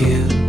you.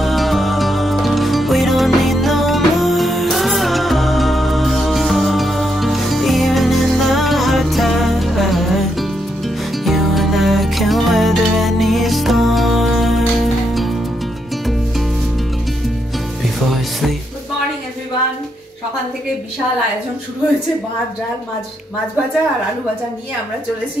Everyone সকাল থেকে বিশাল আয়োজন শুরু হয়েছে। ভাত, ডাল, মাছ মাছ ভাজা আর আলু ভাজা নিয়ে আমরা চলেছি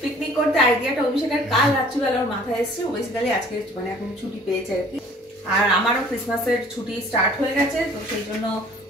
পিকনিক করতে। আইডিয়াটা অভিষেকের কাল রাত্রিবেলা ওর মাথায় এসেছে। বেসিক্যালি আজকে মানে এখন ছুটি পেয়েছে আর কি। আর আমারও ক্রিসমাসের ছুটি স্টার্ট হয়ে গেছে, তো সেই জন্য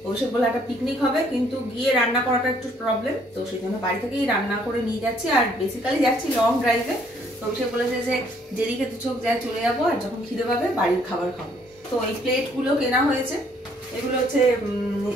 অভিষেক বলে একটা পিকনিক হবে, কিন্তু গিয়ে রান্না করাটা একটু প্রবলেম তো সেই জন্য বাড়ি থেকেই রান্না করে নিয়ে যাচ্ছি। আর বেসিক্যালি যাচ্ছি লং ড্রাইভে তো অভিষেক বলেছে যে, যেদিকে দু চোখ যায় চলে যাব, আর যখন খিদে পাবে বাড়ির খাবার খাব। তো এই প্লেটগুলো কেনা হয়েছে। এগুলো হচ্ছে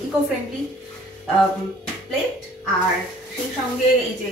ইকো ফ্রেন্ডলি প্লেট আর সেই সঙ্গে এই যে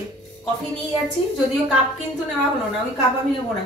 কফি নিয়ে যাচ্ছি। যদিও কাপ কিন্তু নেওয়া হলো না, ওই কাপ আমি নেব না।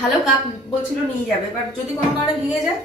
ভালো কাপ বলছিল নিয়ে যাবে বাট যদি কোনো কারণে ভেঙে যায়,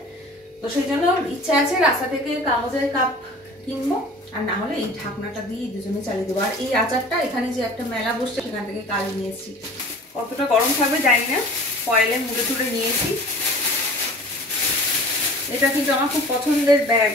তো সেই জন্য ইচ্ছা আছে রাস্তা থেকে কাগজের কাপ কিনবো। আর না হলে এই ঢাকনাটা দিয়ে দুজনে চালিয়ে দেবো। আর এই আচারটা, এখানে যে একটা মেলা বসছে, সেখান থেকে কাল নিয়েছি কতটা গরম খাবে জানি না ফয়েলে মুড়ে টুড়ে নিয়েছি। এটা কিন্তু আমার খুব পছন্দের ব্যাগ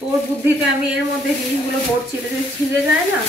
তোর বুদ্ধিতে আমি এর মধ্যে জিনিসগুলো ভরছি, এটা যদি ছিঁড়ে যায় না?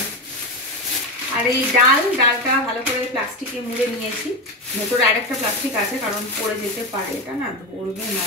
আর এই ডাল, ডালটা ভালো করে প্লাস্টিকে মুড়ে নিয়েছি। ভেতরে আরেকটা প্লাস্টিক আছে, কারণ পরে যেতে পারে এটা না ধরবে না।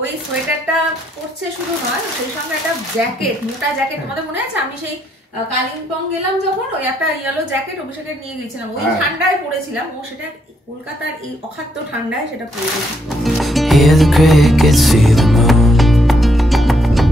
ওই সোয়েটারটা পরছে শুধু নয়, সেই সঙ্গে একটা জ্যাকেট মোটা জ্যাকেট তোমাদের মনে আছে? আমি সেই কালিম্পং গেলাম যখন ওই একটা ইয়েলো জ্যাকেট অভিষেকের নিয়ে গেছিলাম ওই হ্যাঁ। ঠান্ডায় পড়েছিলাম ও সেটা কলকাতার এই অখাদ্য ঠান্ডায় সেটা moon.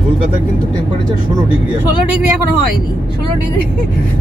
কলকাতার কিন্তু টেম্পারেচার ষোলো ডিগ্রি ষোলো ডিগ্রি এখনও হয়নি। ষোলো ডিগ্রি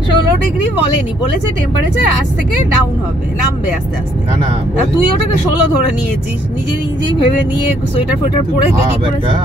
ষোলো ডিগ্রি বলেনি। বলেছে টেম্পারেচার আজ থেকে ডাউন হবে নামবে আস্তে আস্তে। না না তুই ওটাকে ষোলো ধরে নিয়েছিস নিজে নিজেই ভেবে নিয়ে সোয়েটার ফোয়েটার পরে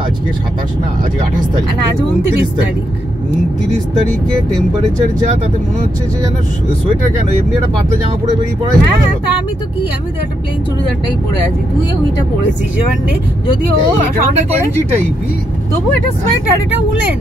আজকে সাতাশ না আজকে আঠাশ তারিখ। না, আজ 29 তারিখ। উনত্রিশ তারিখে টেম্পারেচার যা তাতে মনে হচ্ছে যে যেন সোয়েটার কেন? এমনি একটা পাতলা জামা পরে বেরিয়ে পড়াই হ্যাঁ ভালো তা আমি তো কি? আমি তো একটা প্লেন চুড়িদারটাই পরে আছি। তুই ওইটা পরেছিস এবার নে। যদি ও সঙ্গে করে গেঞ্জি টাইপই তবু এটা সোয়েটার এটা উলেন।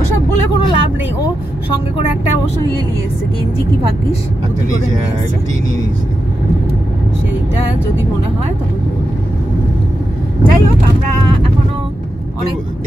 ওসব বলে কোনো লাভ নেই। ও সঙ্গে করে একটা অবশ্য ইয়ে নিয়ে এসছে। গেঞ্জি কি ভাগ্যিস? নিয়ে হ্যাঁ, সেইটা যদি মনে হয় তবে যাই হোক আমরা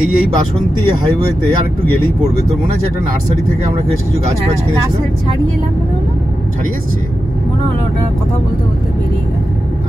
এই এই বাসন্তী হাইওয়েতে আর একটু গেলেই পড়বে। তোর মনে আছে একটা নার্সারি থেকে আমরা বেশ কিছু গাছ ফাছ হ্যাঁ, কিনেছিলাম রাস্তায় ছাড়িয়ে এলাম মনে হলো। ছাড়িয়ে এসছে? মনে হলো ওটা কথা বলতে বলতে বেরিয়ে গেল।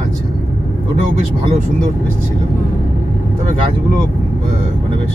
আচ্ছা। ওটাও বেশ ভালো সুন্দর বেশ ছিল। তবে গাছগুলো মানে বেশ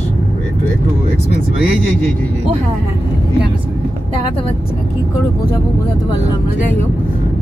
একটু একটু এক্সপেন্সিভ এই যে এই যে এই যে ও হ্যাঁ হ্যাঁ হ্যাঁ, দেখাতে পারছি না। কি করে বোঝাবো বোঝাতে পারলাম না। যাই হোক।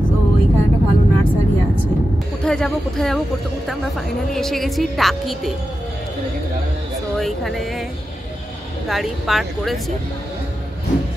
তো এখানে একটা ভালো নার্সারি আছে। কোথায় যাব কোথায় যাব? করতে করতে আমরা ফাইনালি এসে গেছি টাকিতে। এইখানে গাড়ি পার্ক করেছি।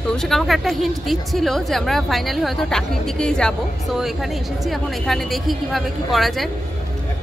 তো অভিষেক আমাকে একটা হিন্ট দিচ্ছিল যে আমরা ফাইনালি হয়তো টাকির দিকেই যাব। তো এখানে এসেছি এখন এখানে দেখি কীভাবে কি করা যায়।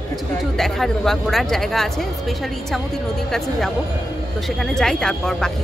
কিছু কিছু দেখার বা ঘোরার জায়গা আছে স্পেশালি ইছামতি নদীর কাছে যাব। তো সেখানে যাই তারপর বাকি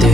do.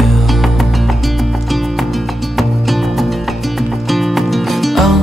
Oh,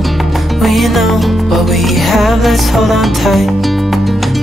know what we have, let's hold on tight.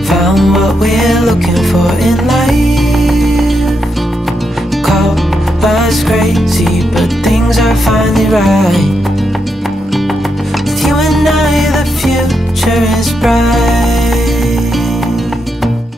Found what we're looking for in life. Call us crazy, but things are finally right. With you and I, the future is bright.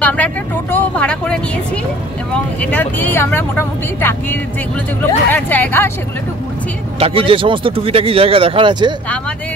আমরা একটা টোটো ভাড়া করে নিয়েছি এবং এটা দিয়েই আমরা মোটামুটি টাকির যেগুলো যেগুলো ঘোরার জায়গা সেগুলো একটু ঘুরছি টাকি যে সমস্ত টুকিটাকি জায়গা দেখার আছে আমাদের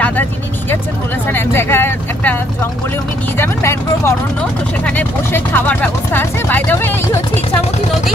দাদা যিনি নিয়ে যাচ্ছেন বলেছেন এক জায়গায় একটা জঙ্গলে উনি নিয়ে যাবেন ম্যানগ্রোভ অরণ্য। তো সেখানে বসে খাবার ব্যবস্থা আছে। বাই দ্য ওয়ে এই হচ্ছে ইচ্ছামতি নদী।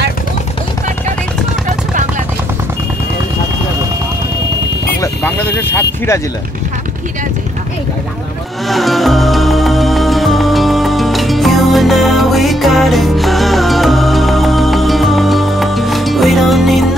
আর ওই পাটটা দেখছ ওটা হচ্ছে বাংলাদেশ। বাংলাদেশের সাতক্ষীরা জেলা। সাতক্ষীরা জেলা.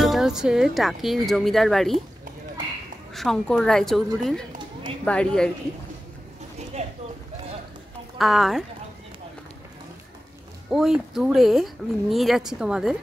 এটা হচ্ছে টাকির জমিদার বাড়ি। শঙ্কর রায়চৌধুরীর বাড়ি আর কি। আর ওই দূরে আমি নিয়ে যাচ্ছি তোমাদের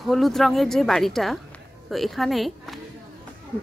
হলুদ রঙের যে বাড়িটা। তো এখানে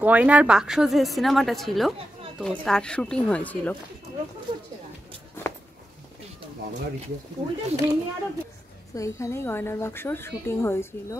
গয়নার বাক্স যে সিনেমাটা ছিল, তো তার শুটিং হয়েছিল। তো এখানেই গয়নার বাক্সর শুটিং হয়েছিল।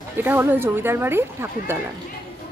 এটা হলো জমিদার বাড়ির ঠাকুর দালান।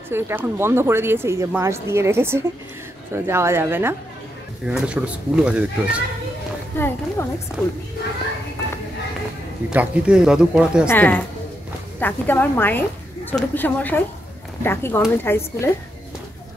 তো এটা এখন বন্ধ করে দিয়েছে এই যে মাছ দিয়ে রেখেছে। তো যাওয়া যাবে না। এখানে একটা ছোট স্কুলও আছে দেখতে পাচ্ছি। হ্যাঁ এখানে অনেক স্কুল। টাকিতে দাদু পড়াতে আসতেন? হ্যাঁ। টাকিতে আমার মায়ের ছোট পিসামশাই। টাকি গভর্নমেন্ট হাই স্কুলের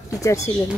টিচার ছিলেন।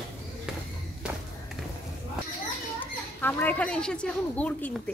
আমরা এখানে এসেছি এখন গুড় কিনতে।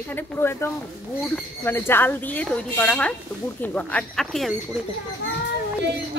এখানে পুরো একদম গুড় মানে জাল দিয়ে তৈরি করা হয়, তো গুড় কিনবো। আর আটকে যাবি পুরো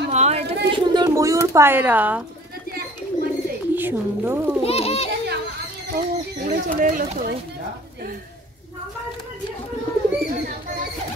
মা, এটা কি সুন্দর ময়ূর পায়রা। কি সুন্দর। ও ঘুরে চলে এলো তো।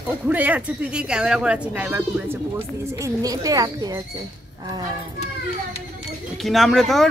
ও ঘুরে যাচ্ছে, তুই যে ক্যামেরা ঘোরাচ্ছিস না, এবার ঘুরেছে, পোজ দিয়েছে। এই নেটে আটকে যাচ্ছে হ্যাঁ। কি নাম রে তোর?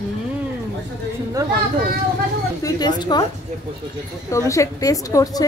হুম, সুন্দর গন্ধ তুই টেস্ট কর। তো অভিষেক টেস্ট করছে।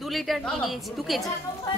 দু লিটার নিয়ে নিয়েছি দু কেজি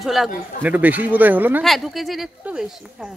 ঝোলা গুড়। একটু বেশিই বোধহয় হলো না? হ্যাঁ দু কেজির একটু বেশি হ্যাঁ।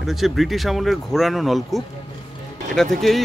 এটা হচ্ছে ব্রিটিশ আমলের ঘোরানো নলকূপ। এটা থেকেই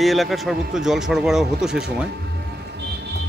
এই এলাকার সর্বত্র জল সরবরাহ হতো সে সময়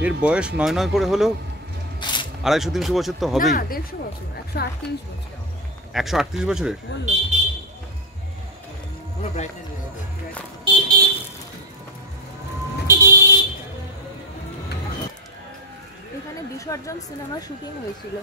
এর বয়স নয় নয় করে হলেও আড়াইশো তিনশো বছর তো হবেই। একশো আটত্রিশ বছরের? এখানে বিসর্জন সিনেমার শুটিং হয়েছিল।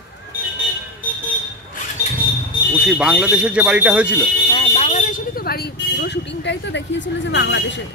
ও সেই বাংলাদেশের যে বাড়িটা হয়েছিল? হ্যাঁ বাংলাদেশেরই তো বাড়ি। পুরো শুটিংটাই তো দেখিয়েছিল যে বাংলাদেশের।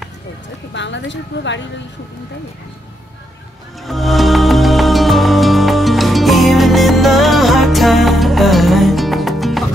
বাংলাদেশের পুরো বাড়ির ওই times.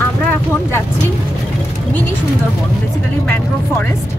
আমরা এখন যাচ্ছি mini Sundarban basically mangrove forest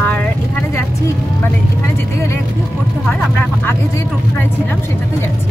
আর এখানে যাচ্ছি মানে এখানে যেতে গেলে কি করতে হয়। আমরা এখন আগে যে টোটোটায় ছিলাম, সেটাতে যাচ্ছি।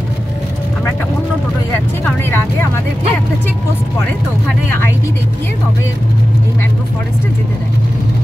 আমরা একটা অন্য টোটোয় যাচ্ছি, কারণ এর আগে আমাদেরকে একটা চেক পোস্ট করে তো ওখানে আইডি দেখিয়ে তবে এই ম্যানগ্রোভ ফরেস্টে যেতে দেয়।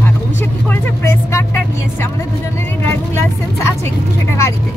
আর অভিষেক কি করেছে? প্রেস কার্ডটা নিয়ে এসছে। আমাদের দুজনেরই ড্রাইভিং লাইসেন্স আছে কিন্তু সেটা গাড়িতে।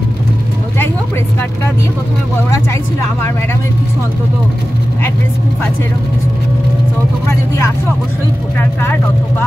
তো যাই হোক প্রেস কার্ডটা দিয়ে প্রথমে ওরা চাইছিল আমার ম্যাডামের কিছু অন্তত অ্যাড্রেস প্রুফ আছে এরকম কিছু। তো তোমরা যদি আসো অবশ্যই ভোটার কার্ড অথবা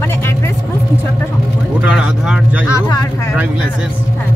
মানে অ্যাড্রেস প্রুফ কিছু একটা সঙ্গে করে ভোটার আধার যাই হোক আধার হ্যাঁ ড্রাইভিং হ্যাঁ, লাইসেন্স হ্যাঁ।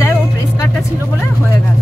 যাই হোক প্রেস কার্ডটা ছিল বলে হয়ে গেল.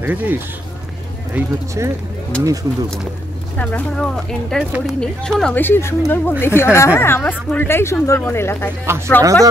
দেখেছিস? এই হচ্ছে মিনি সুন্দরবন। আমরা এখনও এন্টার করিনি। শোনো বেশি সুন্দরবন দেখিও না হ্যাঁ আমার স্কুলটাই সুন্দরবন এলাকায়।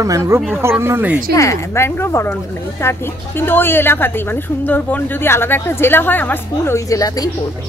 ম্যানগ্রোভ অরণ্য নেই। হ্যাঁ ম্যানগ্রোভ অরণ্য নেই তা ঠিক। কিন্তু ওই এলাকাতেই মানে সুন্দরবন যদি আলাদা একটা জেলা হয় আমার স্কুল ওই জেলাতেই পড়বে।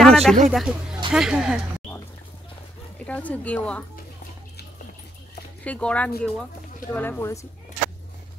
দেখাই দেখাই। হ্যাঁ হ্যাঁ হ্যাঁ। এটা হচ্ছে গেওয়া সেই গড়ান গেওয়া ছোটবেলায় পড়েছি।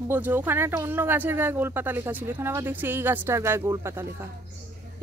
বোঝো ওখানে একটা অন্য গাছের গায়ে গোলপাতা লেখা ছিল এখানে আবার দেখছি এই গাছটার গায়ে গোলপাতা লেখা।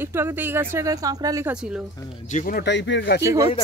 একটু আগে তো এই গাছটার গায়ে কাঁকড়া লেখা ছিল হ্যাঁ, যে কোনো টাইপের গাছের গায়ে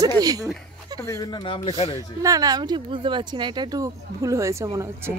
বিভিন্ন নাম লেখা রয়েছে না না আমি ঠিক বুঝতে পারছি না এটা একটু ভুল হয়েছে মনে হচ্ছে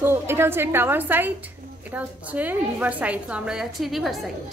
তো এটা হচ্ছে টাওয়ার সাইড এটা হচ্ছে রিভার সাইড তো আমরা যাচ্ছি রিভার সাইড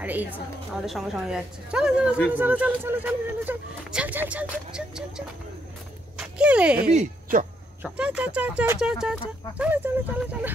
আর এই যে আমাদের সঙ্গে সঙ্গে যাচ্ছে চলো চলো চলো চলো চলো চলো চলো চলো চল চল চল চল চল চল চল কে রে যাবি? চ চ চল চল চল চল চল চল চল চলো চলো চলো চলো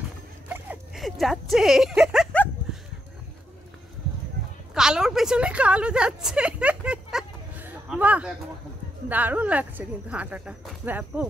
যাচ্ছে কালোর পেছনে কালো যাচ্ছে। বাহ দারুণ লাগছে কিন্তু হাঁটাটা। ব্যাপক।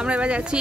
আমরা এবার যাচ্ছি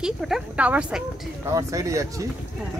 কি? ওটা টাওয়ার সাইড টাওয়ার সাইডে যাচ্ছি।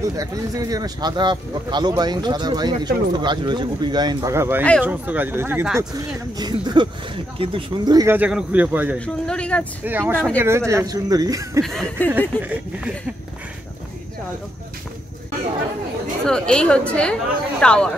কিন্তু একটা জিনিস দেখেছি এখানে সাদা কালো বাইন সাদা বাইন এই সমস্ত গাছ রয়েছে গুপি গাইন বাঘা বাইন এই সমস্ত গাছ রয়েছে কিন্তু কিন্তু কিন্তু সুন্দরী গাছ এখনও খুঁজে পাওয়া যায়নি। সুন্দরী গাছ এই আমার সঙ্গে রয়েছে এক সুন্দরী। চলো। তো এই হচ্ছে টাওয়ার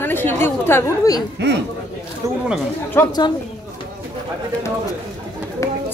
মানে সিদ্ধি উঠতে হবে উঠবি? হুম তো উঠবো না কেন? চল চল।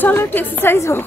চলো একটু এক্সারসাইজ হোক।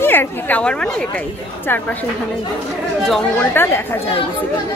এই আর কি টাওয়ার মানে এটাই। চারপাশে এখানে জঙ্গলটা দেখা যায় বেসিক্যালি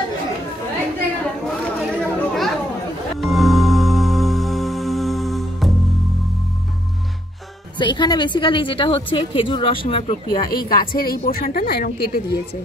তো এখানে বেসিক্যালি যেটা হচ্ছে, খেজুর রস নেওয়ার প্রক্রিয়া। এই গাছের এই পোর্শনটা না এরকম কেটে দিয়েছে।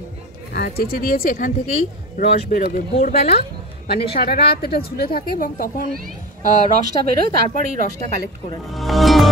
আর চেঁচে দিয়েছে, এখান থেকেই রস বেরোবে। ভোরবেলা মানে সারা রাত এটা ঝুলে থাকে এবং তখন রসটা বেরোয়, তারপর এই রসটা কালেক্ট করে নেয়।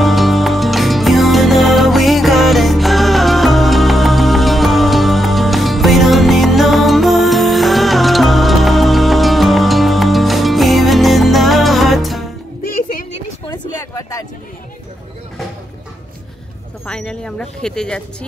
তো ফাইনালি আমরা খেতে যাচ্ছি।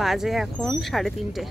বাজে এখন সাড়ে তিনটে।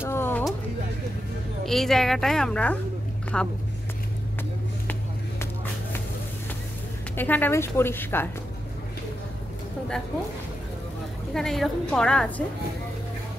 তো এই জায়গাটায় আমরা খাব। এখানটা বেশ পরিষ্কার। তো দেখো এখানে এরকম করা আছে।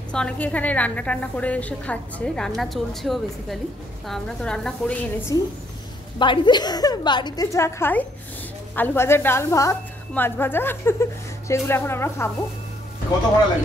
তো অনেকে এখানে রান্না টান্না করে এসে খাচ্ছে। রান্না চলছেও বেসিক্যালি তো আমরা তো রান্না করে এনেছি। বাড়িতে বাড়িতে যা খাই আলু ভাজা ডাল ভাত মাছ ভাজা সেগুলো এখন আমরা খাব। কত ভাড়া লাগে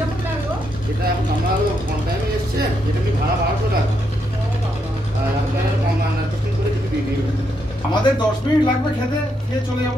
এটা এখন আমরা কম টাইমে এসছে। এটা আমি ভাড়া বারোশো টাকা আর আপনারা কম করে আমাদের দশ মিনিট লাগবে খেতে খেয়ে চলে যাব।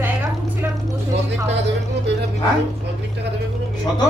জায়গা খুঁজছিলাম টাকা দেবেন হ্যাঁ? টাকা দেবেন শত?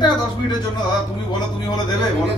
টাকা। দশ মিনিটের জন্য দাদা তুমি বলো তুমি হলে দেবে বলো।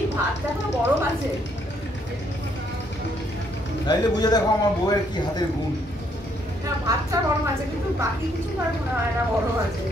এই ভাতটা এখনও গরম আছে। তাইলে বুঝে দেখো আমার বউয়ের কি হাতের গুণ। না ভাতটা গরম আছে কিন্তু বাকি কিছু না গরম আছে।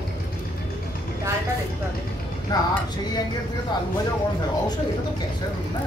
ডালটা দেখতে হবে। না সেই অ্যাঙ্গেল থেকে তো আলু ভাজাও গরম থাকে। অবশ্যই এটা তো ক্যাশার না?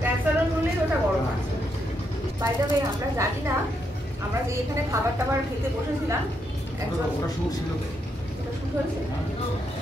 ক্যাসারোল হলেই ওটা গরম আছে। বাই দ্য ওয়ে আমরা জানি না আমরা যে এখানে খাবার টাবার খেতে বসেছিলাম ওটা- শুট ছিল তো। শুট হয়েছে?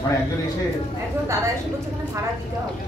মানে একজন এসে একজন দাদা এসে বলছে এখানে ভাড়া দিতে হবে।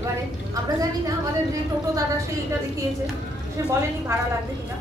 এবারে আমরা জানি না আমাদের যে টোটো দাদা সে এটা দেখিয়েছে। সে বলেনি ভাড়া লাগবে কিনা।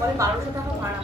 বলে বারোশো টাকা ভাড়া।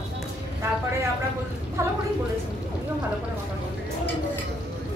তারপরে আমরা বল ভালো করেই বলেছি। উনিও ভালো করে মাথা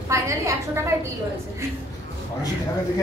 ফাইনালি একশো টাকায় ডিল হয়েছে।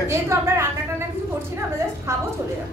যেহেতু আমরা রান্না টান্না করছি না আমরা জাস্ট খাব চলে যাব।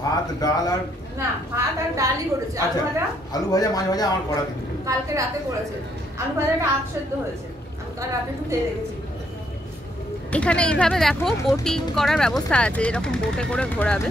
ভাত ডাল আর না ভাত আর ডালই করেছে। আলু আচ্ছা ভাজা? আলু ভাজা মাছ ভাজা আমার করা কিন্তু। কালকে রাতে করেছে। আলু ভাজাটা সেদ্ধ হয়েছে। আমি কাল রাতে একটু তেল রেখেছি এখানে এইভাবে দেখো বোটিং করার ব্যবস্থা আছে এরকম বোটে করে ঘোরাবে।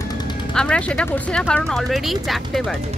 আমরা সেটা করছি না কারণ অলরেডি চারটে বাজে।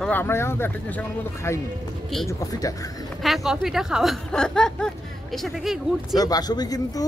তবে আমরা জানো একটা জিনিস এখন পর্যন্ত খাইনি। কি? যে কফিটা। হ্যাঁ কফিটা খাওয়া। এসে থেকেই ঘুরছি। বাসবি কিন্তু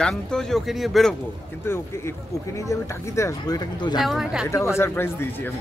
জানতো যে ওকে নিয়ে বেরোবো কিন্তু ওকে ওকে নিয়ে যে আমি টাকিতে আসব এটা কিন্তু জানতো ও না। এটা ও সারপ্রাইজ দিয়েছি আমি।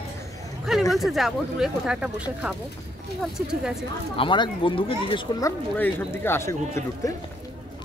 খালি বলছে যাব দূরে কোথাও একটা বসে খাব। ভাবছি ঠিক আছে। আমার এক বন্ধুকে জিজ্ঞেস করলাম ওরা এইসব দিকে আসে ঘুরতে টুরতে।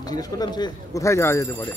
জিজ্ঞেস করলাম যে কোথায় যাওয়া যেতে পারে?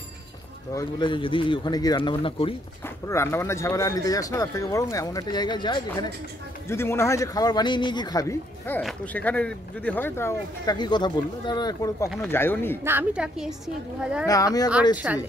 তো ওই বলে যে যদি ওখানে গিয়ে রান্নাবান্না করি কোনো রান্নাবান্না ঝামেলা আর নিতে যাস না তার থেকে বরং এমন একটা জায়গায় যায় যেখানে যদি মনে হয় যে খাবার বানিয়ে নিয়ে গিয়ে খাবি হ্যাঁ তো সেখানে যদি হয় তা টাকি কথা বলল তারা এরপরে কখনো যায়ও নি না আমি টাকি এসেছি দু হাজার না আমি একবার এসেছি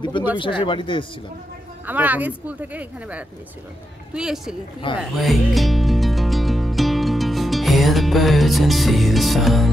দীপেন্দ্র বিশ্বাসের বাড়িতে এসেছিলাম আমার আগে স্কুল থেকে এখানে বেড়াতে গেছিল তুই এসেছিলি হ্যাঁ। hear the birds and see the sun.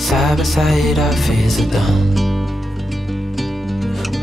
Side by side, our fears are done.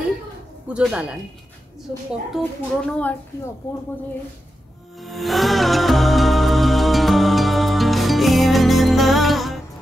ঘোষবাড়ির পুজো দালান। কত পুরনো আর কি অপূর্ব যে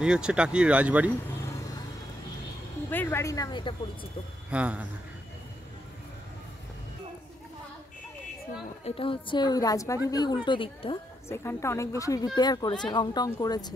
এই হচ্ছে টাকির রাজবাড়ি। কুবের বাড়ি নামে এটা পরিচিত। হ্যাঁ। হ্যাঁ এটা হচ্ছে ওই রাজবাড়িরই উল্টো দিকটা। সেখানটা অনেক বেশি রিপেয়ার করেছে রং টং করেছে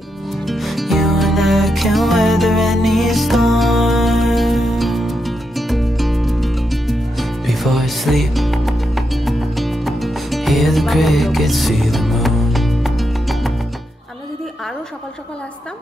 আমরা যদি আরও সকাল সকাল আসতাম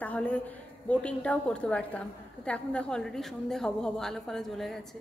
তাহলে বোটিংটাও করতে পারতাম। কিন্তু এখন দেখো অলরেডি সন্ধে হব হব আলো ফালো জ্বলে গেছে।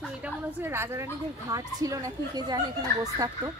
তো এটা মনে হচ্ছে রাজারানীদের ঘাট ছিল নাকি কে জানে এখানে বসে থাকতো।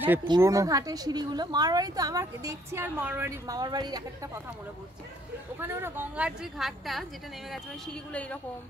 সে দেখ পুরনো- ঘাটের সিঁড়িগুলো। মারবাড়ি তো আমার দেখছি আর মারবাড়ি মামার বাড়ির এক একটা কথা মনে পড়ছে। ওখানে ওরা গঙ্গার যে ঘাটটা যেটা নেমে গেছে মানে সিঁড়িগুলো এইরকম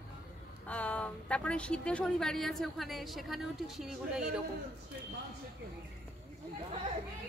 তারপরে সিদ্ধেশ্বরী বাড়ি আছে ওখানে সেখানেও ঠিক সিঁড়িগুলো এইরকম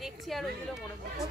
দেখছি আর ওইগুলো মনে পড়ছে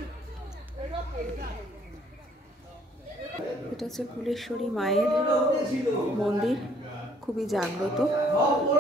এটা হচ্ছে ফুলেশ্বরী মায়ের মন্দির খুবই জাগ্রত।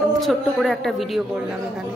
আমি ছোট্ট করে একটা ভিডিও করলাম এখানে।